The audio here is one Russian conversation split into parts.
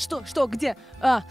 что, что, где? А,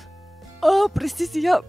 а, простите, я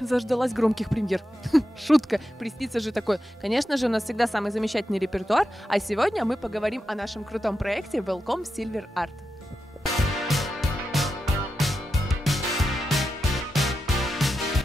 заждалась громких премьер. Шутка, приснится же такое. Конечно же, у нас всегда самый замечательный репертуар, а сегодня мы поговорим о нашем крутом проекте Welcome Silver Art.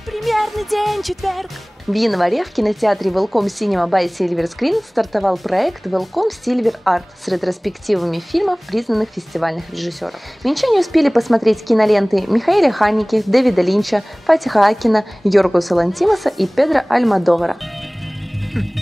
Премьерный день, четверг. В январе в кинотеатре Welcome Cinema by Silver Screen стартовал проект Welcome Silver Art с ретроспективами фильмов признанных фестивальных режиссеров. Минчане успели посмотреть киноленты Михаила Ханики, Дэвида Линча, Фатиха Акина, Йоргуса Лантимаса и Педро Альмадовара.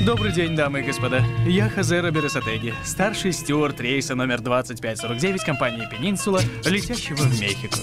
Добрый день, дамы и господа. Я Хазера Бересатеги, старший стюарт рейса номер 2549 компании Пенинсула, летящего в Мехико.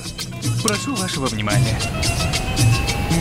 Прошу вашего внимания.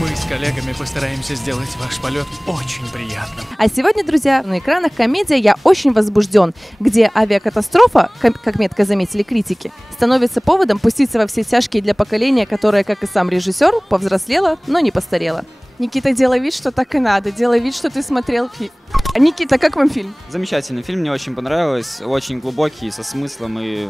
Мы с коллегами постараемся сделать ваш полет очень приятным. А сегодня, друзья, на экранах комедия «Я очень возбужден», где авиакатастрофа, как метко заметили критики, становится поводом пуститься во все тяжкие для поколения, которое, как и сам режиссер, повзрослело, но не постарело. Никита, делай вид, что так и надо. Делай вид, что ты смотрел фильм. А Никита, как вам фильм? Замечательный фильм, мне очень понравилось. Очень глубокий, со смыслом и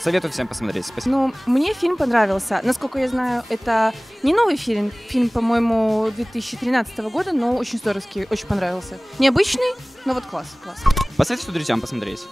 советую всем посмотреть. Спасибо. Ну, мне фильм понравился. Насколько я знаю, это не новый фильм. Фильм, по-моему, 2013 года, но очень здоровский, очень понравился. Необычный, но вот класс, класс. Посоветую друзьям посмотреть.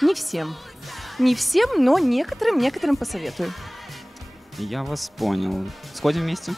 Не всем. Не всем, но некоторым, некоторым посоветую. Я вас понял. Сходим вместе?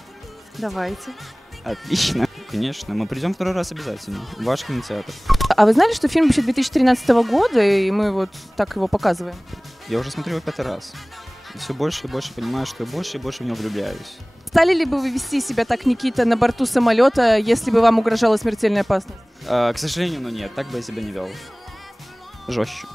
Давайте. Отлично. Конечно, мы придем второй раз обязательно. Ваш кинотеатр. А вы знали, что фильм вообще 2013 года, и мы вот так его показываем? Я уже смотрю его пятый раз. И все больше и больше понимаю, что я больше и больше в него влюбляюсь. Стали ли бы вы вести себя так, Никита, на борту самолета, если бы вам угрожала смертельная опасность? А, к сожалению, ну нет, так бы я себя не вел. Жестче.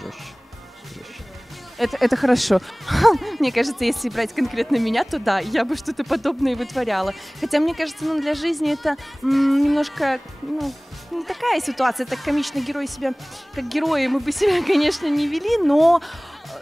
Жестче. Это, это хорошо. Мне кажется, если брать конкретно меня, то да, я бы что-то подобное вытворяла. Хотя, мне кажется, ну, для жизни это немножко, ну, не такая ситуация. Так комично герой себя, как герои мы бы себя, конечно, не вели, но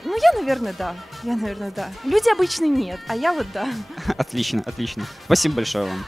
ну, я, наверное, да. Я, наверное, да. Люди обычно нет, а я вот да. Отлично, отлично. Спасибо большое вам.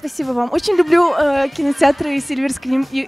Спасибо вам. Очень люблю э, кинотеатры Silver Screen и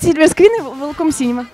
Silver Screen и Welcome Cinema.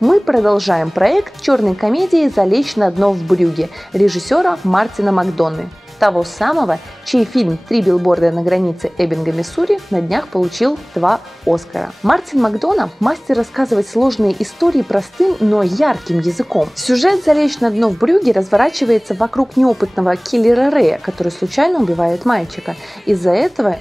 Мы продолжаем проект черной комедии «Залечь на дно в брюге» режиссера Мартина Макдонны того самого, чей фильм «Три билборда на границе Эббинга, Миссури» на днях получил два Оскара. Мартин Макдона – мастер рассказывать сложные истории простым, но ярким языком. Сюжет «Залечь на дно в брюге» разворачивается вокруг неопытного киллера Рэя, который случайно убивает мальчика. Из-за этого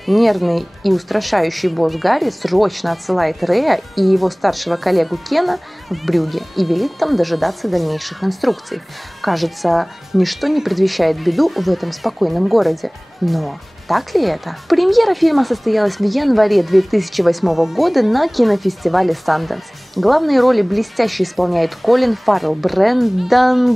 нервный и устрашающий босс Гарри срочно отсылает Рэя и его старшего коллегу Кена в брюге и велит там дожидаться дальнейших инструкций. Кажется, ничто не предвещает беду в этом спокойном спокойном городе. Но так ли это? Премьера фильма состоялась в январе 2008 года на кинофестивале Sundance. Главные роли блестяще исполняют Колин Фаррелл, Брэндон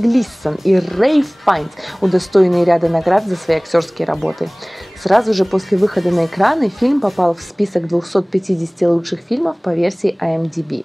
Глиссон и Рейв Файнс, удостоенные ряда наград за свои актерские работы. Сразу же после выхода на экраны фильм попал в список 250 лучших фильмов по версии IMDb.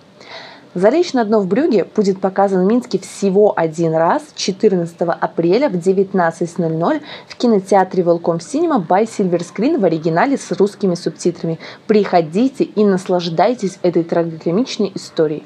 «Залечь на дно в Брюге» будет показан в Минске всего один раз 14 апреля в 19.00 в кинотеатре Welcome Cinema by Silver Screen в оригинале с русскими субтитрами. Приходите и наслаждайтесь этой трагикомичной историей.